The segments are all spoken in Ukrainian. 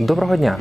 Доброго дня.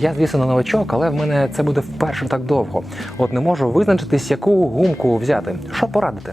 Я, звісно, новачок, але в мене це буде вперше так довго. От не можу визначитись, яку гумку взяти. Що порадити?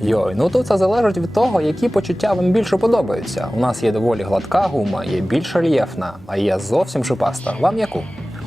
Йой, ну тут це залежить від того, які почуття вам більше подобаються. У нас є доволі гладка гума, є більш рельєфна, а є зовсім шипаста. Вам яку?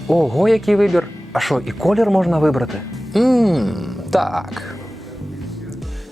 Ого, який вибір! А що, і колір можна вибрати? Ммм, так.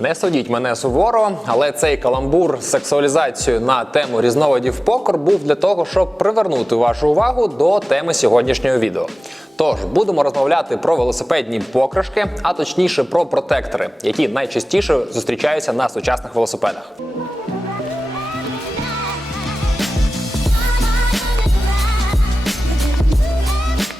Не судіть мене суворо, але цей каламбур з сексуалізацією на тему різновидів покор був для того, щоб привернути вашу увагу до теми сьогоднішнього відео. Тож будемо розмовляти про велосипедні покришки, а точніше про протектори, які найчастіше зустрічаються на сучасних велосипедах.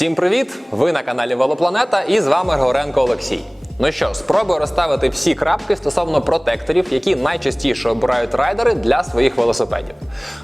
Всім привіт! Ви на каналі Велопланета і з вами Горенко Олексій. Ну що, спробую розставити всі крапки стосовно протекторів, які найчастіше обирають райдери для своїх велосипедів.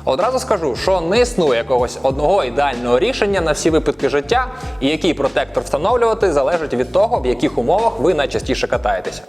Одразу скажу, що не існує якогось одного ідеального рішення на всі випадки життя, і який протектор встановлювати залежить від того, в яких умовах ви найчастіше катаєтеся.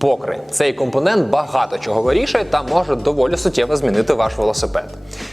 Покри. Цей компонент багато чого вирішує та може доволі суттєво змінити ваш велосипед.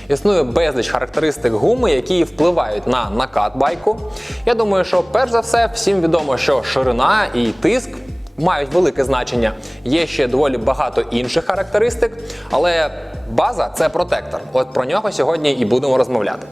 Існує безліч характеристик гуми, які впливають на накат байку. Я думаю, що перш за все всім відомо, що ширина і тиск мають велике значення. Є ще доволі багато інших характеристик, але база це протектор. От про нього сьогодні і будемо розмовляти.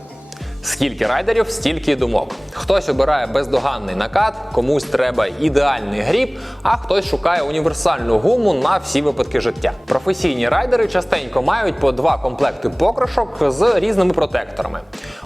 Скільки райдерів, стільки думок. Хтось обирає бездоганний накат, комусь треба ідеальний гріб, а хтось шукає універсальну гуму на всі випадки життя. Професійні райдери частенько мають по два комплекти покрошок з різними протекторами.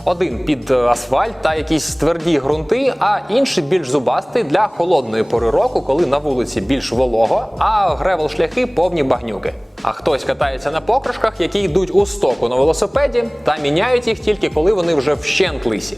Один під асфальт та якісь тверді ґрунти, а інший більш зубастий для холодної пори року, коли на вулиці більш волого, а гревел шляхи повні багнюки. А хтось катається на покришках, які йдуть у стоку на велосипеді, та міняють їх тільки коли вони вже вщент лисі.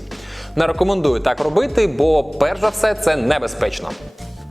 Не рекомендую так робити, бо перш за все це небезпечно.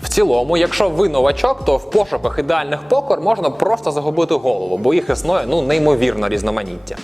В цілому, якщо ви новачок, то в пошуках ідеальних покор можна просто загубити голову, бо їх існує ну неймовірно різноманіття.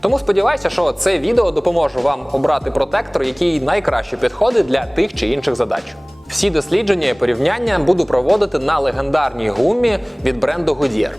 Тому сподіваюся, що це відео допоможе вам обрати протектор, який найкраще підходить для тих чи інших задач. Всі дослідження і порівняння буду проводити на легендарній гумі від бренду Goodyear.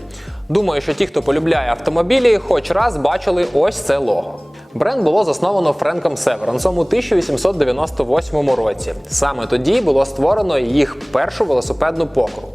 Думаю, що ті, хто полюбляє автомобілі, хоч раз бачили ось це лого. Бренд було засновано Френком Северансом у 1898 році. Саме тоді було створено їх першу велосипедну покру.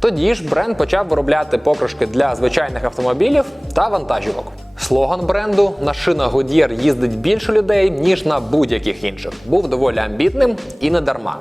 Тоді ж бренд почав виробляти покришки для звичайних автомобілів та вантажівок. Слоган бренду на шинах Goodyear їздить більше людей, ніж на будь-яких інших. Був доволі амбітним і не дарма.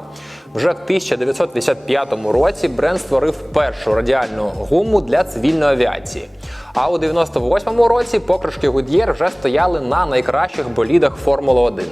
Вже в 1955 році бренд створив першу радіальну гуму для цивільної авіації. А у 98-му році покришки Goodyear вже стояли на найкращих болідах Формули 1.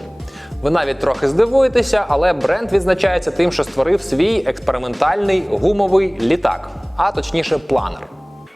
Ви навіть трохи здивуєтеся, але бренд відзначається тим, що створив свій експериментальний гумовий літак, а точніше планер.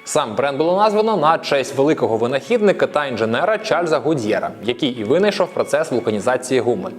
Сам бренд було названо на честь великого винахідника та інженера Чарльза Гуд'єра, який і винайшов процес вулканізації гуми.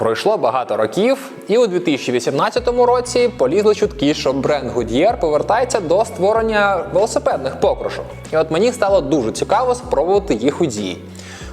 Пройшло багато років, і у 2018 році полізли чутки, що бренд Goodyear повертається до створення велосипедних покрушок. І от мені стало дуже цікаво спробувати їх у дії.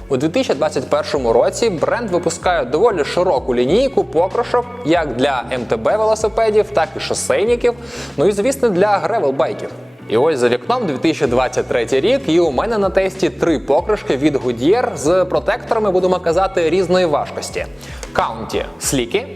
У 2021 році бренд випускає доволі широку лінійку покрошок як для МТБ велосипедів, так і шосейників, ну і звісно для гревел-байків. І ось за вікном 2023 рік, і у мене на тесті три покришки від Goodyear з протекторами, будемо казати, різної важкості. Каунті сліки,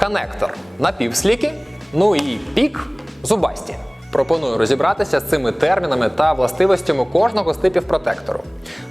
коннектор напівсліки, ну і пік зубасті. Пропоную розібратися з цими термінами та властивостями кожного з типів протектору.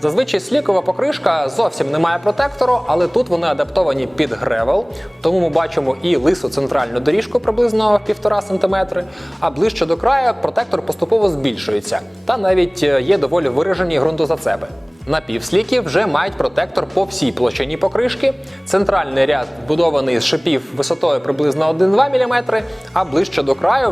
Зазвичай слікова покришка зовсім не має протектору, але тут вони адаптовані під гревел, тому ми бачимо і лису центральну доріжку приблизно 1,5 см, а ближче до краю протектор поступово збільшується, та навіть е, є доволі виражені ґрунтозацепи. Напівсліки вже мають протектор по всій площині покришки. Центральний ряд вбудований з шипів висотою приблизно 1-2 мм, а ближче до краю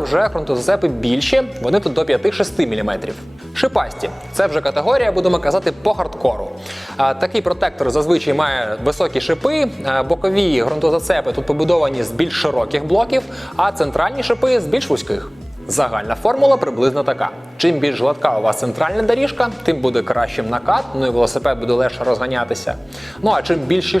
вже ґрунтозацепи більші, вони тут до 5-6 мм. Шипасті це вже категорія, будемо казати, по хардкору. Такий протектор зазвичай має високі шипи, бокові ґрунтозацепи тут побудовані з більш широких блоків, а центральні шипи з більш вузьких. Загальна формула приблизно така: чим більш гладка у вас центральна доріжка, тим буде кращим накат, ну і велосипед буде легше розганятися. Ну а чим більший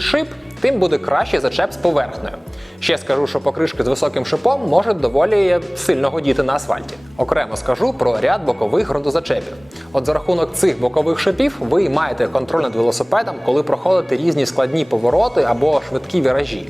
шип, тим буде кращий зачеп з поверхнею. Ще скажу, що покришки з високим шипом можуть доволі сильно годіти на асфальті. Окремо скажу про ряд бокових ґрунтозачепів. От за рахунок цих бокових шипів ви маєте контроль над велосипедом, коли проходите різні складні повороти або швидкі віражі.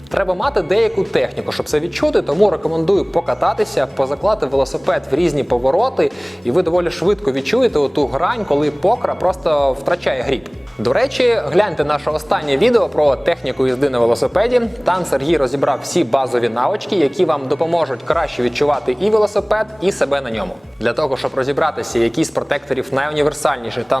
Треба мати деяку техніку, щоб це відчути, тому рекомендую покататися, позаклати велосипед в різні повороти, і ви доволі швидко відчуєте ту грань, коли покра просто втрачає гріб. До речі, гляньте наше останнє відео про техніку їзди на велосипеді. Там Сергій розібрав всі базові навички, які вам допоможуть краще відчувати і велосипед, і себе на ньому. Для того, щоб розібратися, який з протекторів найуніверсальніший та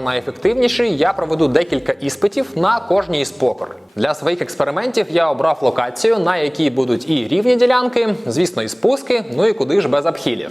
найефективніший, я проведу декілька іспитів на кожній із покор. Для своїх експериментів я обрав локацію, на якій будуть і рівні ділянки, звісно, і спуски, ну і куди ж без обхилів.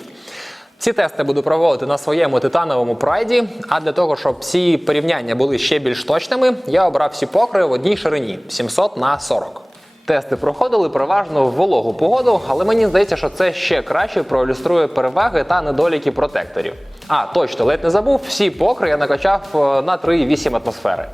Ці тести буду проводити на своєму титановому прайді. А для того, щоб всі порівняння були ще більш точними, я обрав всі покри в одній ширині 700 на 40. Тести проходили переважно в вологу погоду, але мені здається, що це ще краще проілюструє переваги та недоліки протекторів. А, точно, ледь не забув, всі покри я накачав е, на 3,8 атмосфери.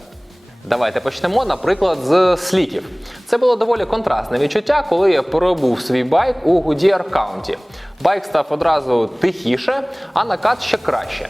Давайте почнемо, наприклад, з сліків. Це було доволі контрастне відчуття, коли я перебув свій байк у Goodyear County. Байк став одразу тихіше, а накат ще краще.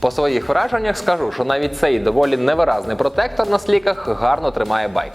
По своїх враженнях скажу, що навіть цей доволі невиразний протектор на сліках гарно тримає байк.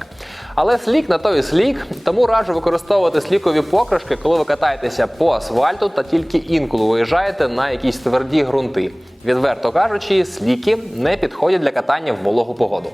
Але слік на той слік, тому раджу використовувати слікові покришки, коли ви катаєтеся по асфальту та тільки інколи виїжджаєте на якісь тверді ґрунти. Відверто кажучи, сліки не підходять для катання в вологу погоду.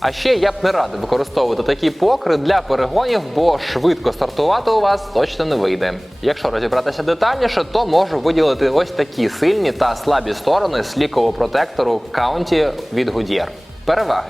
А ще я б не радив використовувати такі покри для перегонів, бо швидко стартувати у вас точно не вийде. Якщо розібратися детальніше, то можу виділити ось такі сильні та слабі сторони слікового протектору County від Goodyear. Переваги.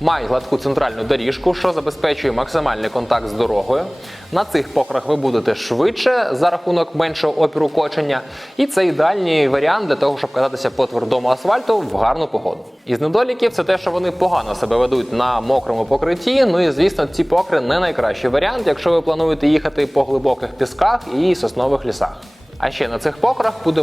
Мають гладку центральну доріжку, що забезпечує максимальний контакт з дорогою. На цих покрах ви будете швидше за рахунок меншого опіру кочення. І це ідеальний варіант для того, щоб кататися по твердому асфальту в гарну погоду. Із недоліків це те, що вони погано себе ведуть на мокрому покритті. Ну і звісно, ці покри не найкращий варіант, якщо ви плануєте їхати по глибоких пісках і соснових лісах. А ще на цих покрах буде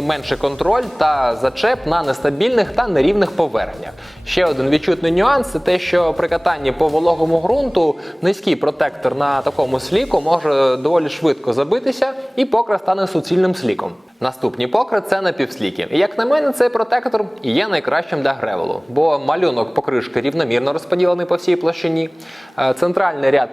менше контроль та зачеп на нестабільних та нерівних поверхнях. Ще один відчутний нюанс це те, що при катанні по вологому ґрунту низький протектор на такому сліку може доволі швидко забитися, і покра стане суцільним сліком. Наступні покри це напівсліки. Як на мене, цей протектор є найкращим для гревелу, бо малюнок покришки рівномірно розподілений по всій площині. Е, Центральний ряд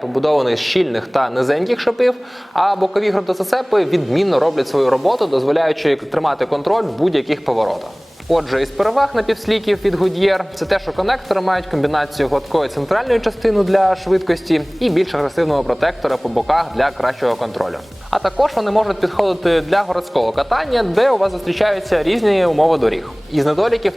побудований з щільних та низеньких шипів, а бокові ґрунтозацепи відмінно роблять свою роботу, дозволяючи тримати контроль в будь-яких поворотах. Отже, із переваг напівсліків від Goodyear це те, що конектори мають комбінацію гладкої центральної частини для швидкості і більш агресивного протектора по боках для кращого контролю. А також вони можуть підходити для городського катання, де у вас зустрічаються різні умови доріг. Із недоліків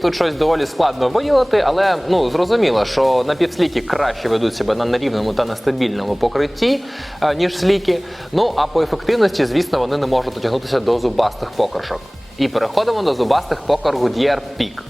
тут щось доволі складно виділити, але ну зрозуміло, що напівсліки краще ведуть себе на нерівному та нестабільному покритті, е, ніж сліки. Ну а по ефективності, звісно, вони не можуть дотягнутися до зубастих покришок. І переходимо до зубастих покор Goodyear Peak.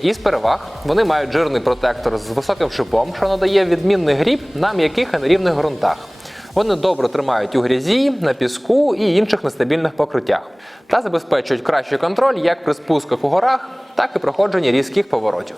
Із переваг вони мають жирний протектор з високим шипом, що надає відмінний гріб на м'яких і нерівних ґрунтах. Вони добре тримають у грязі, на піску і інших нестабільних покриттях та забезпечують кращий контроль як при спусках у горах, так і проходженні різких поворотів.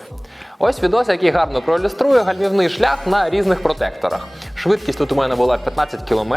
Ось відос, який гарно проілюструє гальмівний шлях на різних протекторах. Швидкість тут у мене була 15 км,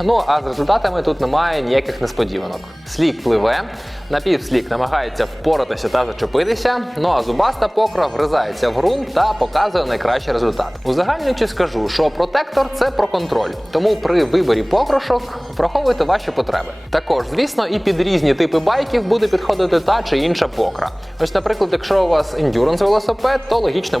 ну а з результатами тут немає ніяких несподіванок. Слік пливе, напівслік намагається впоратися та зачепитися, ну а зубаста покра вгризається в ґрунт та показує найкращий результат. Узагальнюючи скажу, що протектор це про контроль, тому при виборі покрошок враховуйте ваші потреби. Також, звісно, і під різні типи байків буде підходити та чи інша покра. Ось, наприклад, якщо у вас ендюранс велосипед, то логічно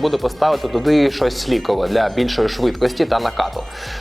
буде поставити туди щось слікове для більшої швидкості та накату.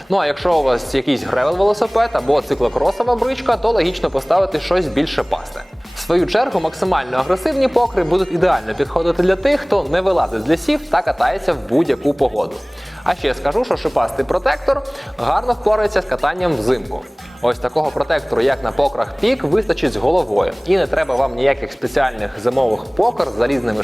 Ну а якщо у вас якийсь гревел велосипед або циклокросова бричка, то логічно поставити щось більше пасти. В свою чергу, максимально агресивні покри будуть ідеально підходити для тих, хто не вилазить з лісів та катається в будь-яку погоду. А ще скажу, що шипастий протектор гарно впорається з катанням взимку. Ось такого протектору, як на покрах пік, вистачить з головою. І не треба вам ніяких спеціальних зимових покр з залізними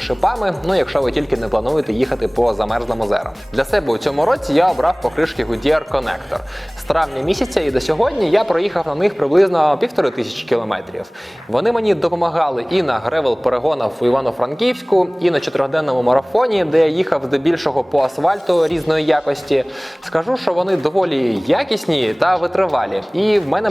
шипами, ну якщо ви тільки не плануєте їхати по замерзлому озерам. Для себе у цьому році я обрав покришки Goodyear Connector. З травня місяця і до сьогодні я проїхав на них приблизно півтори тисячі кілометрів. Вони мені допомагали і на гревел перегонах у Івано-Франківську, і на чотириденному марафоні, де я їхав здебільшого по асфальту різної якості. Скажу, що вони доволі якісні та витривалі. І мене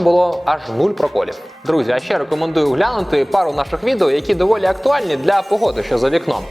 було аж нуль проколів. Друзі, а ще рекомендую глянути пару наших відео, які доволі актуальні для погоди, що за вікном.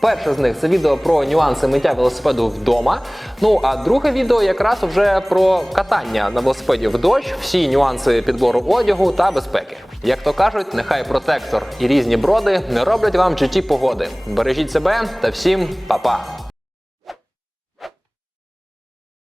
Перше з них це відео про нюанси миття велосипеду вдома. Ну а друге відео якраз вже про катання на велосипеді в дощ, всі нюанси підбору одягу та безпеки. Як то кажуть, нехай протектор і різні броди не роблять вам житті погоди. Бережіть себе та всім па-па!